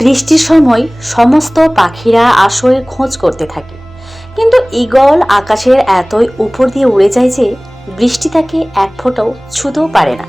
বৃষ্টির সময় সমস্ত পাখিরা আশ্রয়ের খোঁজ করতে থাকে। কিন্তু ঈগল আকাশের এতই উপর দিয়ে উড়ে যায় যে বৃষ্টি তাকে এক ফোঁটাও ছুতেও পারে না।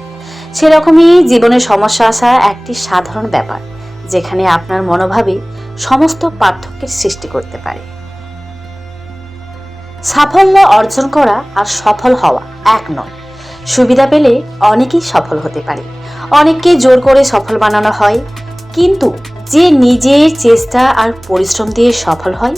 সেরকমই জীবনে সমস্যা আসা একটি সাধারণ ব্যাপার, যেখানে আপনার মনোভাবে সমস্ত পার্থক্যের সৃষ্টি করতে পারে। সাফল্য অর্জন করা আর সফল হওয়া এক নয়। সুবিধা পেলে অনেকেই সফল হতে পারে। অনেককে জোর করে সফল বানানো হয়, কিন্তু যে নিজের চেষ্টা আর পরিশ্রম দিয়ে সফল হয়,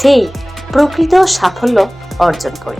সেই প্রকৃত সাফল্য অর্জন করে।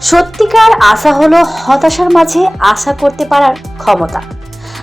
সত্যিকার আশা হলো হতাশার মাঝে আশা করতে পারার ক্ষমতা।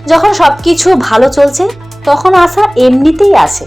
যখন সবকিছু ভালো চলছে, তখন আশা এমনিতেই আসে।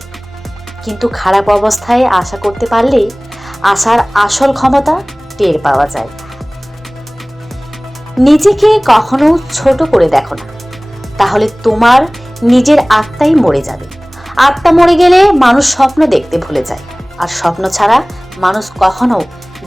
কিন্তু খারাপ অবস্থায় আশা করতে পারলে আশার আসল ক্ষমতা টের পাওয়া যায়। নিজেকে কখনো ছোট করে দেখো না। তাহলে তোমার নিজের আত্মাই মরে যাবে। আত্মা মরে গেলে মানুষ স্বপ্ন দেখতে ভুলে যায়। আর স্বপ্ন ছাড়া মানুষ কখনো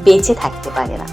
বেঁচে থাকতে পারে না।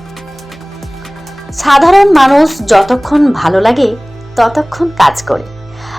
সাধারণ মানুষ যতক্ষণ ভালো লাগে, ততক্ষণ কাজ করে।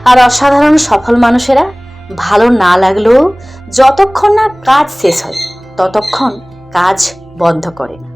আর অসাধারণ সফল মানুষেরা ভালো না লাগলেও যতক্ষণ না কাজ শেষ হয়, ততক্ষণ কাজ বন্ধ করে না।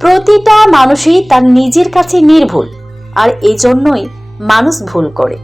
প্রতিটা মানুষই তার নিজের কাছে নির্ভুল, আর এই জন্যই মানুষ ভুল করে।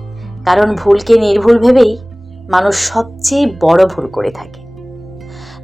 কারণ ভুলকে নির্ভুল ভেবেই মানুষ সবচেয়ে বড় ভুল করে থাকে।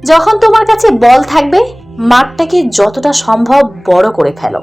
যখন তোমার কাছে বল থাকবে, মাঠটাকে যতটা সম্ভব বড় করে ফেলো।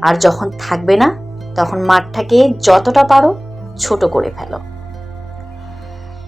আর যখন থাকবে না, তখন মাঠটাকে যতটা পারো ছোট করে ফেলো।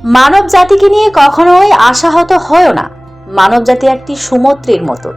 মানব জাতিকে নিয়ে কখনোই আশাহত হয় না। মানব জাতি একটি সমুদ্রের মতো।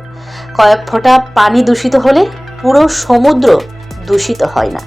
কয়েক ফোঁটা পানি দূষিত হলে পুরো সমুদ্র দূষিত হয় না।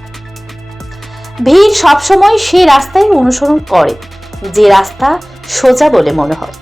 ভিড় সবসময় সেই রাস্তায় অনুসরণ করে। যে রাস্তা সোজা বলে মনে হয়।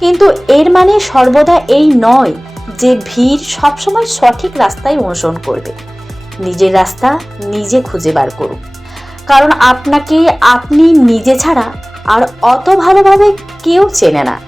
কিন্তু এর মানে সর্বদা এই নয় যে ভিড় সবসময় সঠিক রাস্তায় অনুসরণ করবে। নিজের রাস্তা নিজে খুঁজে বার করুন। কারণ আপনাকে আপনি নিজে ছাড়া আর অত ভালোভাবে কেউ চেনে না।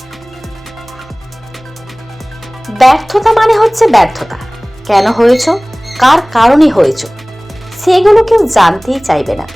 ব্যর্থতা মানে হচ্ছে ব্যর্থতা। কেন হয়েছ? কার কারণে হয়েছ? সেগুলো কেউ জানতেই চাইবে না।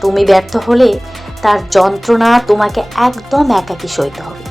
তুমি ব্যর্থ হলে তার যন্ত্রণা তোমাকে একদম একাকী সইতে হবে।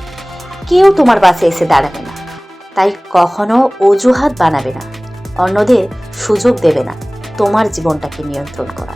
কেউ তোমার পাশে এসে দাঁড়াবে না। তাই কখনো অজুহাত বানাবে না। অন্যদের সুযোগ দেবে না তোমার জীবনটাকে নিয়ন্ত্রণ করা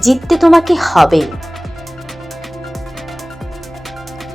জিততে তোমাকে হবেই।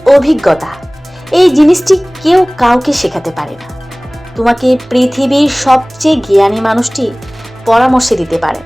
অভিজ্ঞতা। এই জিনিসটি কেউ কাউকে শেখাতে পারে না। তোমাকে পৃথিবীর সবচেয়ে জ্ঞানী মানুষটি পরামর্শ দিতে পারে।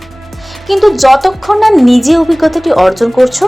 কিন্তু যতক্ষণ না নিজে অভিজ্ঞতাটি অর্জন করছ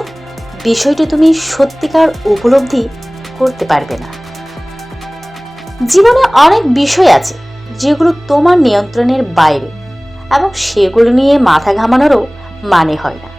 বিষয়টি তুমি সত্যিকার উপলব্ধি করতে পারবে না। জীবনে অনেক বিষয় আছে যেগুলো তোমার নিয়ন্ত্রণের বাইরে এবং সেগুলো নিয়ে মাথা ঘামানোরও মানে হয় না।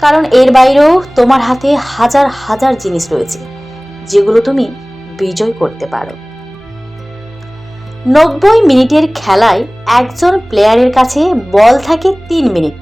কারণ এর বাইরেও তোমার হাতে হাজার হাজার জিনিস রয়েছে যেগুলো তুমি বিজয় করতে পারো। নব্বই মিনিটের খেলায় একজন প্লেয়ারের কাছে বল থাকে তিন মিনিট।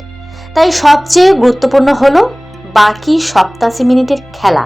তাই সবচেয়ে গুরুত্বপূর্ণ হলো বাকি সপ্তাশি মিনিটের খেলা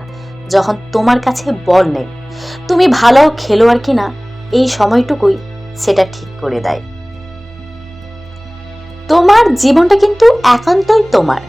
যখন তোমার কাছে বল নেই। তুমি ভালো খেলোয়াড় কিনা, এই সময়টুকুই সেটা ঠিক করে দেয়। তোমার জীবনটা কিন্তু একান্তই তোমার।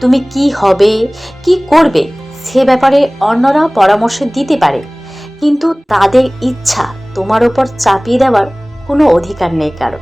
তুমি কি হবে, কি করবে, সে ব্যাপারে অন্যরা পরামর্শ দিতে পারে। কিন্তু তাদের ইচ্ছা তোমার ওপর চাপিয়ে দেওয়ার কোনো অধিকার নেই কারও।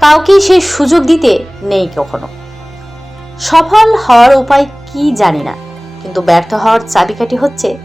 কাউকেই সেই সুযোগ দিতে নেই কখনো। সফল হওয়ার উপায় কি জানি না। কিন্তু ব্যর্থ হওয়ার চাবিকাঠি হচ্ছে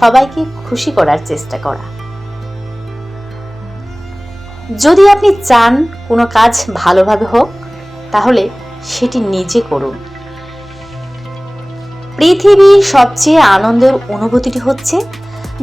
সবাইকে খুশি করার চেষ্টা করা। যদি আপনি চান কোনো কাজ ভালোভাবে হোক, তাহলে সেটি নিজে করুন। পৃথিবীর সবচেয়ে আনন্দের অনুভূতিটি হচ্ছে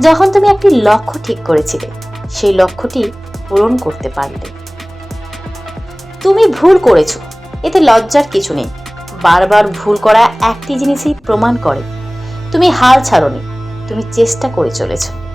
যখন তুমি একটি লক্ষ্য ঠিক করেছিলে, সেই লক্ষ্যটি পূরণ করতে পারলে। তুমি ভুল করেছ, এতে লজ্জার কিছু নেই। বারবার ভুল করা একটি জিনিসই প্রমাণ করে। তুমি হাল ছাড়নি। তুমি চেষ্টা করে চলেছো।